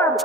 God.